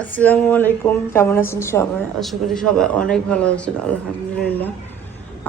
আসসালামু আলাইকুম। কেমন আছেন সবাই? আশা করি সবাই অনেক ভালো আছেন আলহামদুলিল্লাহ।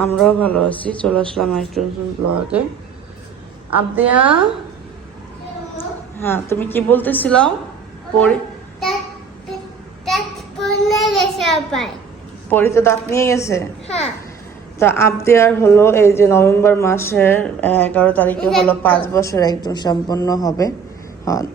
আমরাও ভালো আছি। চলে আসলাম ব্লগে আবদিয়া? হ্যাঁ তুমি কি বলতেছিলাম পরি সবাই পরিতে দাঁত নিয়ে গেছে? হ্যাঁ। তা আবদিয়ার হলো এই যে নভেম্বর মাসের এগারো তারিখে হলো পাঁচ বছর একদম সম্পন্ন হবে।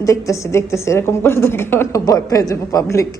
দেখতেছি দেখতেছি এরকম করে দেখে ভয় পেয়ে যাব পাবলিক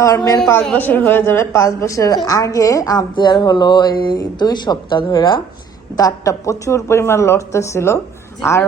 আমার মেয়ের পাঁচ বছর হয়ে যাবে। পাঁচ বছর আগে আবদিয়ার হলো এই দুই সপ্তাহ ধরে দাঁতটা প্রচুর পরিমাণ লড়তেছিল। আর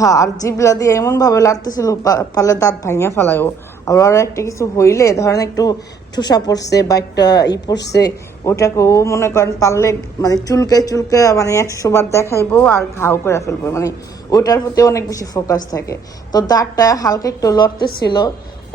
হ্যাঁ আর জিবলা দিয়ে এমন ভাবে লাগতেছিল পালে দাঁত ভাঙিয়া ফেলায় ও আবার একটা কিছু হইলে ধরেন একটু ঠোসা পড়ছে বা একটা ই পড়ছে ওটাকে ও মনে করেন পারলে মানে চুলকে চুলকে মানে একশো বার দেখাইবো আর ঘাও করে ফেলব। মানে ওটার প্রতি অনেক বেশি ফোকাস থাকে। তো দাঁতটা হালকা একটু লড়তেছিল,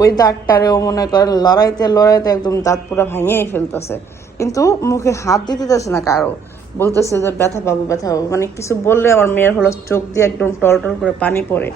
ওই দাঁতটারে ও মনে করেন লড়াইতে লড়াইতে একদম দাঁত পুরো ভাঙিয়েই ফেলতেছে। কিন্তু মুখে হাত দিতে দিতেছে না কারও। বলতেছে যে, ব্যথা পাবো ব্যথা পাবো। মানে কিছু বললে আমার মেয়ের হলো চোখ দিয়ে একদম টল টল করে পানি পড়ে।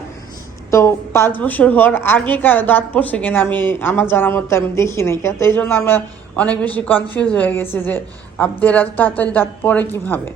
তো পাঁচ বছর হওয়ার আগে কার দাঁত পড়ছে কিনা আমি, আমার জানা মতো আমি দেখি নাই। তো এই জন্য আমরা অনেক বেশি কনফিউজ হয়ে গেছি যে আপনাদের এত তাড়াতাড়ি দাঁত পড়ে কীভাবে?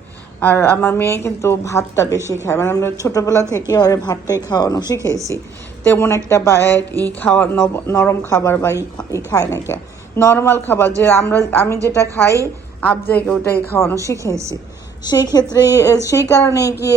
আর আমার মেয়ে কিন্তু ভাতটা বেশি খায়। মানে আমরা ছোটবেলা থেকে ওরে ভাতটাই খাওয়ানো শিখেছি। তেমন একটা বা ই খাওয়া নরম খাবার বা ই খায় না এটা। নর্মাল খাবার যে আমরা, আমি যেটা খাই আবদাকে ওটাই খাওয়ানো শিখেছি। সেই ক্ষেত্রে সেই কারণে কি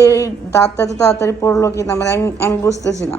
দাঁতটা এত তাড়াতাড়ি পড়ল কিনা মানে আমি আমি বুঝতেছি না।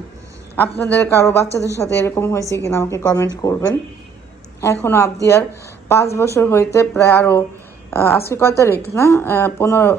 আপনাদের কারও বাচ্চাদের সাথে এরকম হয়েছে কিনা আমাকে কমেন্ট করবেন। এখনও এখনও আবদিয়ার পাঁচ বছর হইতে প্রায় আরও আজকে কয় তারিখ না? পনেরো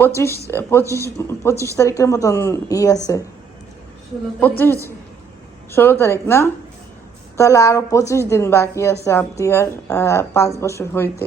পঁচিশ পঁচিশ পঁচিশ তারিখের মতন ই আছে। পঁচিশ ষোলো তারিখ না? তাহলে আরও পঁচিশ দিন বাকি আছে আবদিয়ার পাঁচ বছর হইতে।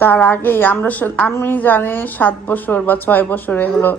তার আগেই আমরা আমি জানি সাত বছর বা ছয় বছরে হলো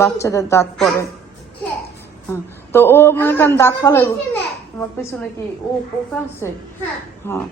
বাচ্চাদের দাঁত পড়ে। হ্যাঁ তো ও মনে করেন দাঁত ফালাই আমার পিছনে কি ও পোকা আছে? হ্যাঁ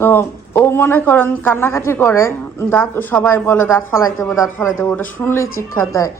তো ও মনে করেন কান্নাকাটি করে দাঁত সবাই বলে দাঁত ফালাইতে হবে দাঁত ফালাইতে হবে ওটা শুনলেই চিৎকার দেয়।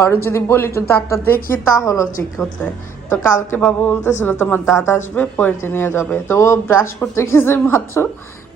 আর যদি বলি তো দাঁতটা দেখি তা হলো চিক করতে। তো কালকে বাবু বলতেছিল তোমার দাঁত আসবে পরিতে নিয়ে যাবে। তো ও ব্রাশ করতে গেছে মাত্র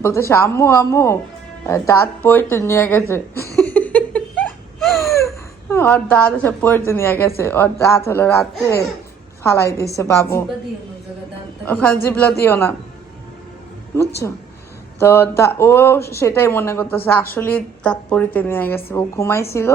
বলতেছে আম্মু আম্মু দাঁত পইতে নিয়ে গেছে। ওর দাঁত এসে পড়তে নিয়ে গেছে। ওর দাঁত হলো রাতে ফালাই দিছে বাবু। ওখানে জিবলা দিও না। বুঝছ? তো ও সেটাই মনে করতেছে আসলে দাঁত পরিতে নিয়ে গেছে। ও ঘুমাইছিল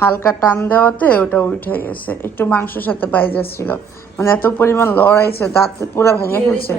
হালকা টান দেওয়াতে ওটা উঠে গেছে। একটু মাংসের সাথে বাইজা ছিল। মানে এত পরিমাণ লড়াইছে দাঁত পুরো ভেঙে ফেলছে।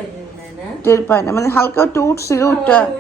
টের পায় না। মানে হালকা একটু উঠছিল ওটা হয়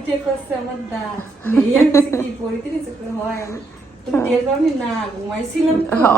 তো।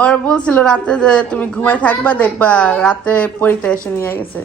ওর বলছিল রাতে যে তুমি ঘুমাই থাকবা দেখবা রাতে পরিতে এসে নিয়ে গেছে।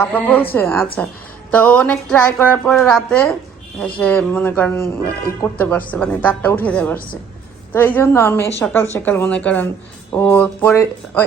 পাপা বলছে আচ্ছা। তো অনেক ট্রাই করার পরে রাতে সে মনে করেন ই করতে পারছে মানে দাঁতটা উঠে দিতে পারছে। তো এই জন্য আমি সকাল সকাল মনে করেন ও পরে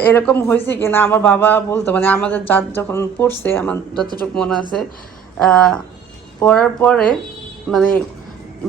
এরকম হয়েছে কিনা আমার বাবা বলতো মানে আমাদের দাঁত যখন পড়ছে, আমার যতটুকু মনে আছে পড়ার পরে মানে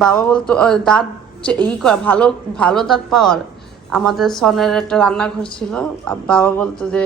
বাবা বলতো দাঁত ই করা ভালো ভালো দাঁত পাওয়ার। আমাদের সনের একটা রান্নাঘর ছিল, বাবা বলতো যে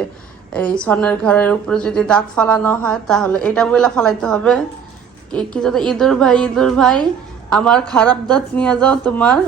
এই স্বর্ণের ঘরের উপরে যদি দাঁত ফালানো হয়, তাহলে এটা বইলা ফালাইতে হবে। কি যাতে ইঁদুর ভাই ইঁদুর ভাই, আমার খারাপ দাঁত নিয়ে যাও, তোমার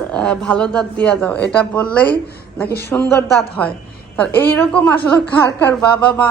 ভালো দাঁত দিয়ে যাও। এটা বললেই নাকি সুন্দর দাঁত হয়। তার এইরকম আসলে কার কার বাবা মা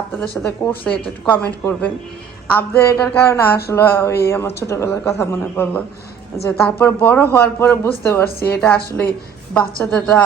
আপনাদের সাথে করছে, এটা একটু কমেন্ট করবেন। আপনাদের এটার কারণে আসলে ওই আমার ছোটোবেলার কথা মনে পড়ল। যে তারপর বড় হওয়ার পরে বুঝতে পারছি, এটা আসলে বাচ্চাদেরটা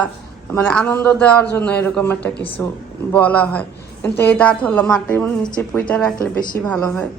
মানে আনন্দ দেওয়ার জন্য এরকম একটা কিছু বলা হয়। কিন্তু এই দাঁত হলো মাটির নিচে পুইটা রাখলে বেশি ভালো হয়।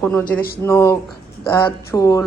কোনো জিনিস নখ চুল,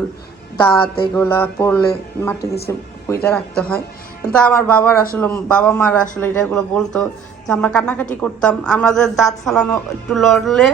দাঁত এগুলা পড়লে মাটির নিচে পুইটা রাখতে হয়। কিন্তু আমার বাবার আসলে, বাবা মার আসলে এটাগুলো বলতো যে, আমরা কান্নাকাটি করতাম আমাদের দাঁত ফালানো, একটু লড়লে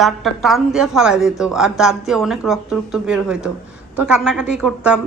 দাঁতটা টান দিয়ে ফালাই দিত আর দাঁত দিয়ে অনেক রক্ত রক্ত বের হইতো। তো কান্নাকাটি করতাম,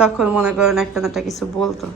তখন মনে করেন একটা না একটা কিছু বলতো।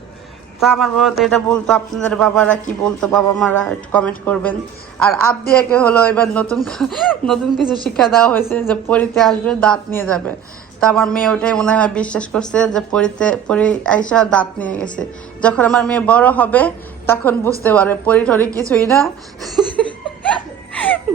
তো আমার বাবা তো এটা বলতো, আপনাদের বাবারা কি বলতো বাবা মারা একটু কমেন্ট করবেন। আর আবদিয়াকে হলো এবার নতুন নতুন কিছু শিক্ষা দেওয়া হয়েছে যে পরিতে আসবে, দাঁত নিয়ে যাবে। তা আমার মেয়ে ওটাই মনে হয় বিশ্বাস করছে যে পরিতে, পরি আইসা দাঁত নিয়ে গেছে। যখন আমার মেয়ে বড় হবে, তখন বুঝতে পারবে, পরি টরি কিছুই না।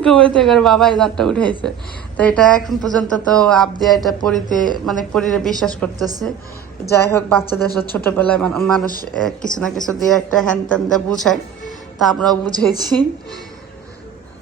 ঘুমাইতে করে বাবাই দাঁতটা উঠাইছে। তো এটা এখন পর্যন্ত তো আবদিয়া এটা পরিতে মানে পরিরে বিশ্বাস করতেছে। যাই হোক, বাচ্চাদের সব ছোটোবেলায় মান- মানুষ কিছু না কিছু দিয়ে একটা হ্যান ত্যান দিয়ে বুঝায়। তা আমরাও বুঝেছি।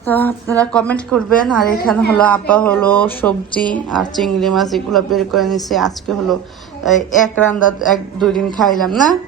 তো আপনারা কমেন্ট করবেন। আর এখানে হলো আপা হলো সবজি আর চিংড়ি মাছ এগুলো বের করে নিয়েছি। আজকে হলো এক রান্দা এক দুই দিন খাইলাম, না?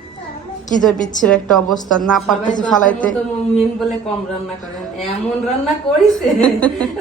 কি যে বিচ্ছির একটা অবস্থা না পারতেছি ফালাইতে। মিম বলে কম রান্না করেন এমন রান্না করিছে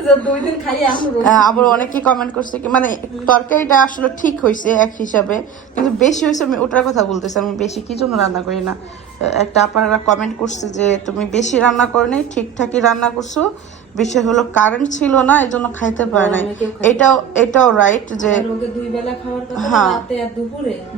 যে দুই দিন খাই এখন আবার অনেকেই কমেন্ট করছে কি মানে তরকারিটা আসলে ঠিক হয়েছে এক হিসাবে কিন্তু বেশি হয়েছে আমি ওটার কথা বলতেছি আমি বেশি কি জন্য রান্না করি না? একটা আপনারা কমেন্ট করছে যে তুমি বেশি রান্না করো নাই ঠিকঠাকই রান্না করছ বিষয় হলো কারেন্ট ছিল না এই জন্য খাইতে পারে নাই। এটাও এটাও রাইট যে হ্যাঁ।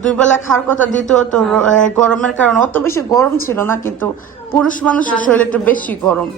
দুই বেলা খাওয়ার কথা দ্বিতীয়ত র- এ, গরমের কারণে। অত বেশি গরম ছিল না কিন্তু পুরুষ মানুষের শরীরে একটু বেশি গরম।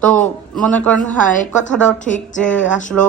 তো মনে করেন হ্যাঁ এই কথাটাও ঠিক যে আসলে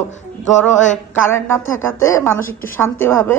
গরম কারেন্ট না থাকাতে মানুষ একটু শান্তিভাবে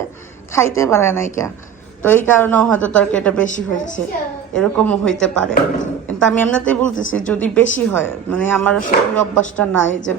খাইতে পারে নাই কে। তো এই কারণেও হয়তো তরকারিটা বেশি হয়েছে। এরকমও হইতে পারে। কিন্তু আমি এমনিতেই বলতেছি যদি বেশি হয় মানে আমার আসলে অভ্যাসটা নাই যে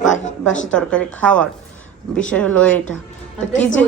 বাসি তরকারি খাওয়ার বিষয় হলো এটা তো কি যে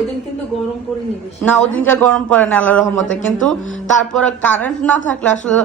না ওদিনকে গরম পড়ে না আল্লাহ রহমতে। কিন্তু তারপরে কারেন্ট না থাকলে আসলে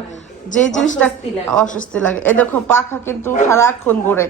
যে জিনিসটা অস্বস্তি লাগে। এই দেখো পাখা কিন্তু সারাক্ষণ ঘুরে।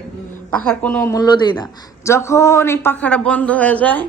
পাখার কোনো মূল্য দিই না। যখন এই পাখাটা বন্ধ হয়ে যায়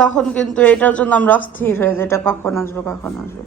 তখন কিন্তু এটার জন্য আমরা অস্থির হয়ে যাই, এটা কখন আসবে কখন আসবে?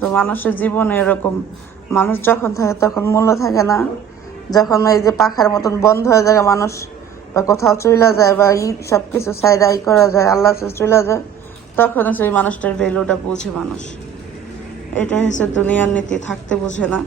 তো মানুষের জীবনে এরকম, মানুষ যখন থাকে তখন মূল্য থাকে না। যখন এই যে পাখার মতন বন্ধ হয়ে যায় মানুষ, বা কোথাও চলে যায়, বা ই সব কিছু সাইড আই করা যায় আল্লাহ চলে যায়, তখন ওই মানুষটার ভ্যালুটা বুঝে মানুষ। এটা হচ্ছে দুনিয়ার নীতি, থাকতে বোঝে না।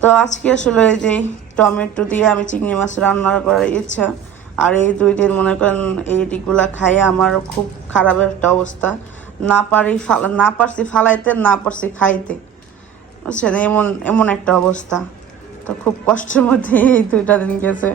তো আজকে আসলে এই যে টমেটো দিয়ে আমি চিংড়ি মাছ রান্না করার ইচ্ছা আর এই দুই দিন মনে করেন এই দিকগুলা খাইয়ে আমার খুব খারাপ একটা অবস্থা। না পারি না পারছি ফালাইতে, না পারছি খাইতে। বুঝছেন? এমন এমন একটা অবস্থা। তো খুব কষ্টের মধ্যে এই দুইটা দিন গেছে।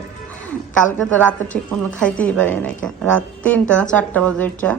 কালকে তো রাতে ঠিক মতো খাইতেই পারি না। রাত তিনটা না চারটা বাজে উঠা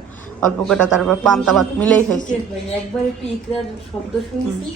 অল্প কটা তারপর পান্তা ভাত মিলেই খাইছি।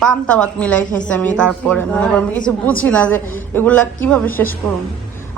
পান্তা ভাত মিলাই খাইছি আমি তারপরে। মনে করো কিছু বুঝি না যে এগুলা কীভাবে শেষ করুন।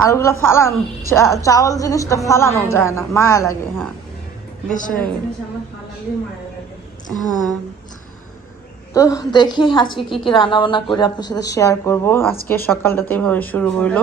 আর ওগুলো ফালান চাওয়াল জিনিসটা ফালানো যায় না মায়া লাগে হ্যাঁ। লাগে। হ্যাঁ। তো দেখি আজকে কি কি রান্না বান্না করে আপনার সাথে শেয়ার করব। আজকে সকালটাতে এইভাবে শুরু হইল।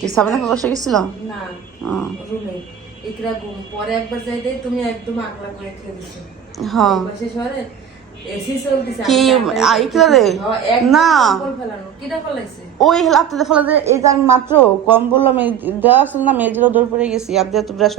কি সামনে বসে গেছিল? না পরে একবার যাই দেই তুমি একদম আগলা করে খেয়ে দিছো। হ্যাঁ। কি, রে? না। ওই ফলে যে এই যে আমি মাত্র কম বললাম এই দেওয়া আসল না দৌড় পড়ে গেছি। তো ব্রাশ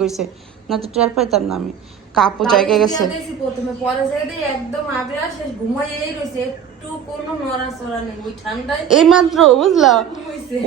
কইছে না তো টের পাইতাম না আমি। কাপড় জায়গায় গেছে। প্রথমে পরে একদম আগলা শেষ ঘুমাইয়েই রয়েছে একটু কোনো নড়াচড়া নেই ওই ঠান্ডায় এই মাত্র বুঝলা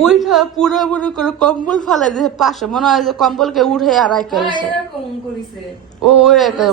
উইঠা পুরো পুরো করে কম্বল ফালাই দিয়েছে পাশে মনে হয় যে কম্বলকে উঠে আর করেছে। ও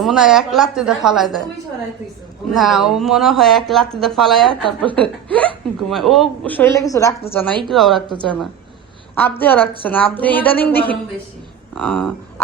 মনে হয় এক ফালাই দেয়। সরাই থইছো না ও মনে হয় এক লাত্তিতে ফালায় তারপরে ঘুমায়। ও শরীরে কিছু রাখতে চায় না ইকরাও রাখতে চায় না। আবদিও রাখছে না তো ইদানিং দেখি বেশি।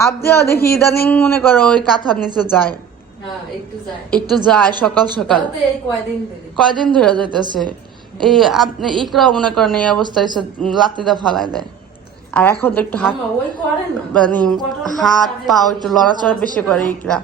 আবদিও দেখি ইদানিং মনে করো ওই কাঁথার নিচে যায়। একটু যায়। সকাল সকাল। কয়দিন ধরে? যাইতেছে। এই আপনি ইকরাও মনে করেন এই অবস্থায় লাত্তিটা ফালাই দেয়। আর এখন তো একটু হাত মামা, ওই করে না। মানে হাত পা একটু লড়াচড়া বেশি করে ইকরা।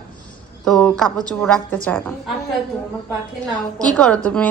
তো কাপড় চোপড় রাখতে চায় না। কি করো তুমি?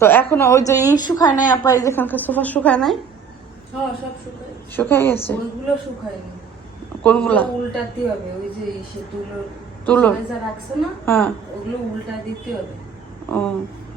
তো এখন ওই যে ই শুকায় নাই আপা যেখানকার সোফা শুকায় নাই? হ্যাঁ সব শুকায়। শুকায় গেছে? ওইগুলো শুকায়নি। কোনগুলা? উল্টাতে হবে ওই যে সে তুলো তুলো? যা রাখছো না হ্যাঁ। ওগুলো উল্টা দিতে হবে। ও।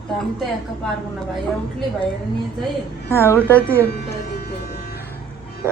তা আমি তো একা পারব না বাইরে উঠলে বাইরে নিয়ে যাই। হ্যাঁ উল্টা দিয়ে। উল্টা দিতে হবে।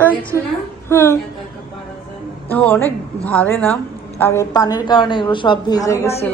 আচ্ছা। না হ্যাঁ একা একা পারা যায় না। ও, অনেক ভারী না? আর পানির কারণে এগুলো সব ভিজে গেছিল।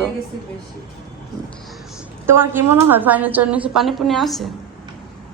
তোমার কি মনে হয় ফাইনাল ফার্নিচার নিচে পানি পুনি আছে?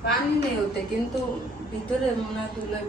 পানি নেই ওতে কিন্তু ভিতরে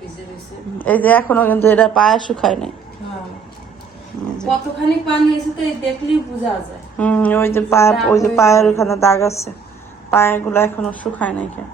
ভিজে গেছে। এই যে এখনও কিন্তু এটা পায়ে শুকায় নাই। হ্যাঁ। কতখানি পানি এসে তো দেখলেই বোঝা যায়। হুম ওই যে পায়ে ওই যে পায়ের ওখানে দাগ আছে। পায়েগুলো এখনও শুকায় নাই কেন?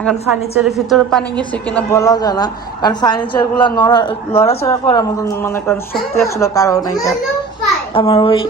এখন ফার্নিচারের ভিতরে পানি গেছে কিনা বলা যায় না। কারণ ফার্নিচারগুলা নড়া লড়াচড়া করার মতন মনে করেন শক্তি আসলে কারও নাই আমার ওই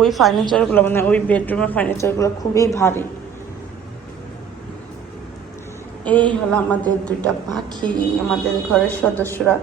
ওই ফার্নিচারগুলো মানে ওই বেডরুমের ফার্নিচারগুলো খুবই ভারী। এই হলো আমাদের দুইটা পাখি, আমাদের ঘরের সদস্যরা।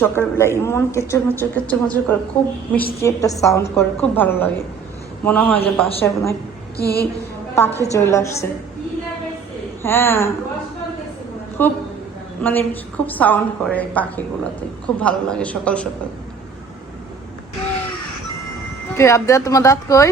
সকালবেলা এমন কেচর মেচর করে খুব মিষ্টি একটা সাউন্ড করে, খুব ভালো লাগে। মনে হয় যে বাসায় মনে কি পাখি চলে আসছে। হ্যাঁ খুব মানে খুব সাউন্ড করে এই পাখিগুলোতে, খুব ভালো লাগে সকাল সকাল। কে তোমার দাঁত কই?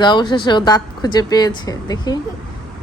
যে অবশেষে ও দাঁত খুঁজে পেয়েছে, দেখি।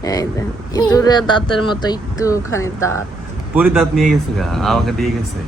এই দেখ ইঁদুরের দাঁতের মতো একটুখানি দাঁত। পরি দাঁত নিয়ে গেছে গা আমাকে দিয়ে গেছে।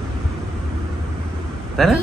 তাই না?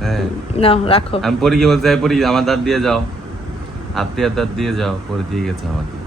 হ্যাঁ। রাখো। আমি পরি বলতে চাই পরি আমার দাঁত দিয়ে যাও। আত্মীয় দাঁত দিয়ে যাও পরে দিয়ে গেছে আমাকে।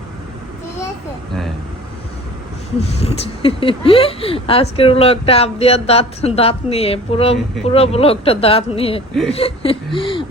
আজকের ব্লগটা আপ আবদিয়ার দাঁত দাঁত নিয়ে পুরো পুরো ব্লগটা দাঁত নিয়ে।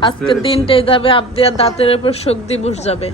আজকের দিনটাই যাবে আপ আবদিয়ার দাঁতের উপর শোক দিবস যাবে।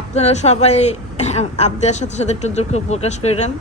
আপনারা সবাই আবদিয়ার সাথে সাথে একটু দুঃখ প্রকাশ করেন।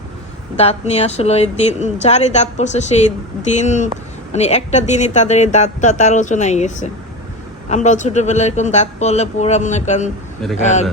দাঁত নিয়ে আসলে ওই দিন যারই দাঁত পড়ছে সেই দিন মানে একটা দিনই তাদের এই দাঁতটা তার আলোচনায় গেছে। আমরাও ছোটবেলায় এরকম দাঁত পড়লে পুরো মনে করেন?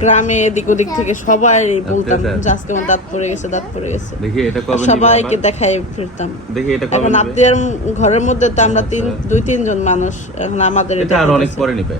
গ্রামে এদিক ওদিক থেকে সবাই বলতাম দাঁত? যে আজকে আমার দাঁত পড়ে গেছে দাঁত পড়ে গেছে। দেখি এটা কবে নিবে সবাইকে দেখাই ফিরতাম। দেখি এটা কবে এখন নিবে? আপনাদের ঘরের মধ্যে তো আমরা তিন আচ্ছা। দুই তিনজন মানুষ এখন আমাদের এটা আর অনেক পরে নিবে।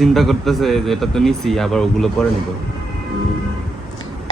চিন্তা করতেছে যে এটা তো নিছি আবার ওগুলো পরে নিব।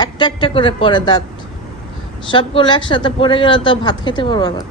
একটা একটা করে পরে দাঁত। সবগুলো একসাথে পড়ে গেলে তো ভাত খেতে পারব না।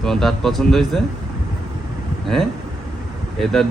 তোমার দাঁত পছন্দ হয়েছে? হ্যাঁ? এই দাঁত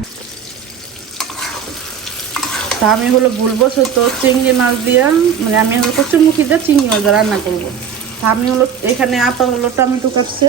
তা আমি হলো বলব তো চিংড়ি মাছ দিয়া মানে আমি হলো কচুরমুখী দিয়ে চিংড়ি মাছ রান্না করব। তা আমি হলো এখানে আপা হলো টমেটো কাটছে।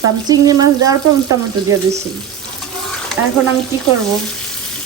তা আমি চিংড়ি মাছ দেওয়ার পর টমেটো দিয়ে দিছি। এখন আমি কি করব?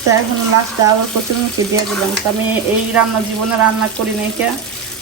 তা এখন লাস্টে আবার কচুরমুখী দিয়ে দিলাম। তা আমি এই রান্না জীবনে রান্না করি নাই কে?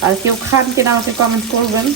আর কেউ খান কিনা আমাকে কমেন্ট করবেন।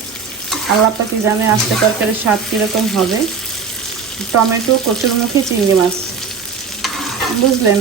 আল্লাহ পাকি জানে আজকে তরকারির স্বাদ কীরকম হবে? টমেটো কচুরমুখী চিংড়ি মাছ। বুঝলেন?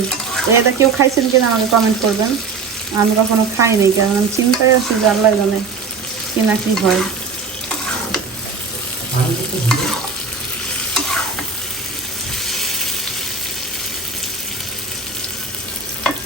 এটা কেউ খাইছেন কিনা আমাকে কমেন্ট করবেন। আমি কখনো খাইনি, কারণ আমি চিন্তায় আছি যে আল্লাহ জানে কি না কি হয়।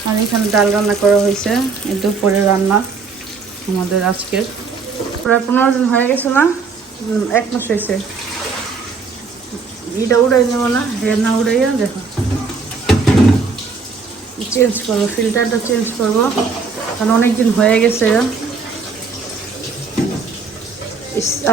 আর এখানে ডাল রান্না করা হয়েছে দুপুরে রান্না আমাদের আজকের। প্রায় পনেরো দিন হয়ে গেছে না। এক মাস হয়েছে। ইটা উড়াই নেব না হেয়ার না উড়াইয়া দেখো। চেঞ্জ করব ফিল্টারটা চেঞ্জ করব। কারণ অনেক দিন হয়ে গেছে।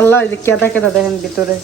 আল্লাহ যে কেদা কেদা দেখেন ভিতরে।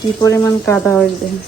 কি পরিমাণ কাদা হয়ে দেখেন।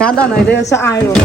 কাদা নয় এটা হচ্ছে আয়রন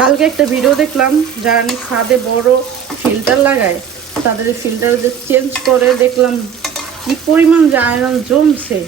কালকে একটা ভিডিও দেখলাম যারা ছাদে বড় ফিল্টার লাগায় তাদের ফিল্টার যে চেঞ্জ করে দেখলাম কি পরিমাণ যে আয়রন জমছে।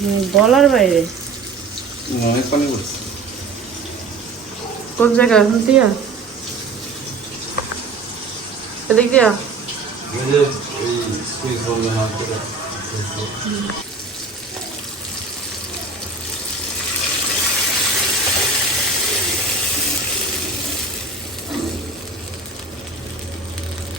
মানে বলার বাইরে। পানি পড়ছে। কোন জায়গায় এখন দিয়া? এদিক দিয়া?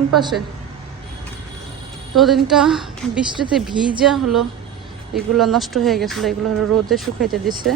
কোন পাশে? তো দিনটা বৃষ্টিতে ভিজা হলো, এগুলো নষ্ট হয়ে গেছিল, এগুলো হলো রোদে শুকাইতে দিছে।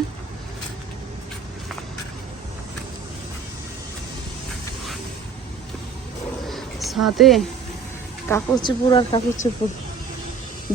ছাদে কাপড় আর কাপড়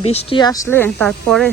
বৃষ্টি আসলে তারপরে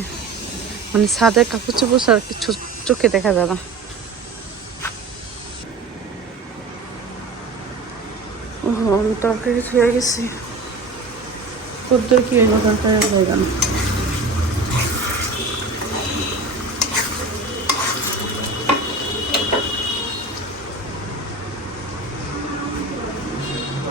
মানে ছাদে কাপড় চুপুর আর কিছু চোখে দেখা যাবে না ওহ, আমি তরকারি ছুঁয়ে গেছি কদ্দুর কি হইল তরকারি হয়ে গেল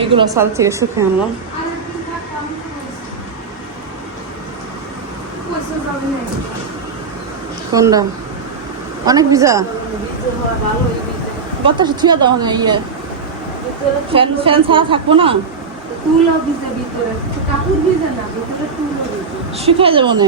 এইগুলো সাল থেকে শুকিয়ে আনলাম কোনটা অনেক ভিজা বাতাস ছুঁয়ে দাও না ইয়ে ফ্যান ফ্যান ছাড়া থাকব না? শুকিয়ে যাব না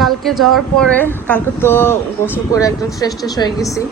কালকে যাওয়ার পরে কালকে তো গোসল করে একদম ফ্রেশ ট্রেশ হয়ে গেছি।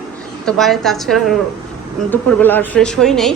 তো বাড়িতে আজকে দুপুরবেলা আর ফ্রেশ হই নেই।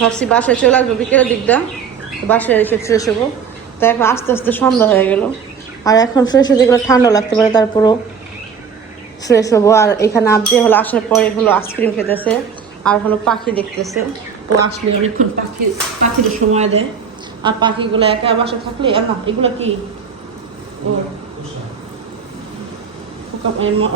ভাবছি বাসায় চলে আসব বিকেলের দিকটা। তো বাসায় এসে ফ্রেশ হব। তো এখন আস্তে আস্তে সন্ধ্যা হয়ে গেল। আর এখন ফ্রেশ হয়ে গেলে ঠান্ডা লাগতে পারে তারপরও ফ্রেশ হব। আর এখানে আবদি হলো আসার পরে হলো আইসক্রিম খেতেছে আর হলো পাখি দেখতেছে। ও আসলে অনেকক্ষণ পাখি, পাখির সময় দেয়। আর পাখিগুলো একা বাসা থাকলে, আর না, এগুলো কি? ও।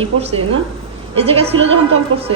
ই পড়ছে, না? এই জায়গায় ছিল যখন, তখন করছে।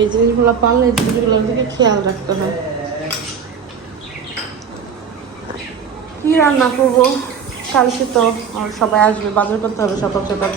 এই জিনিসগুলো পারলে এই জিনিসগুলোর দিকে খেয়াল রাখতে হয়। কি রান্না করব? কালকে তো সবাই আসবে, বাজার করতে হবে সকাল সকাল।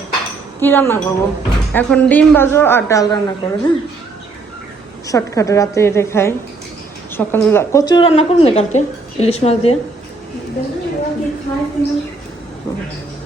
কি রান্না করব? এখন ডিম বাজো আর ডাল রান্না করো হ্যাঁ? শর্টকাটে রাতে এটা খাই। সকালবেলা কচু রান্না করুন কালকে? ইলিশ মাছ দিয়ে?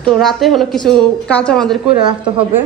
তো রাতে হলো কিছু কাজ আমাদের করে রাখতে হবে।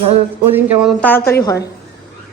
যাতে ওদিনকার মতন তাড়াতাড়ি হয়।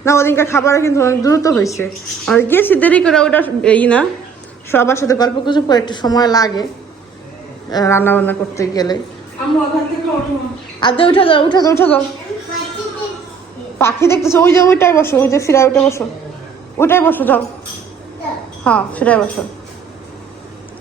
না, ওদিনকার খাবার কিন্তু অনেক দ্রুত হয়েছে। আর গেছি দেরি করে, ওটা এই না। সবার সাথে গল্প গুজব করে একটু সময় লাগে। রান্না বান্না করতে গেলে। আদে উঠে যাও উঠে যাও উঠে যাও। পাখি দেখতেছো ওই যে ওইটাই বসো ওই যে ফিরায় ওইটা বসো। ওইটাই বসো যাও। হ্যাঁ ফিরায় বসো।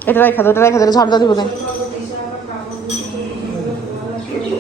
এটা রেখা দাও এটা রেখা দাও ঝাড় দাও দিব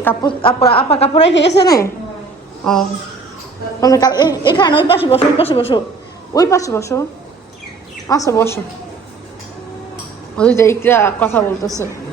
কাপড় আপা আপা কাপড় রেখে গেছে না? ও। এ- এখানে ওই পাশে বসো ওই পাশে বসো। ওই পাশে বসো। আচ্ছা বসো। ওই যে কথা বলতেছে।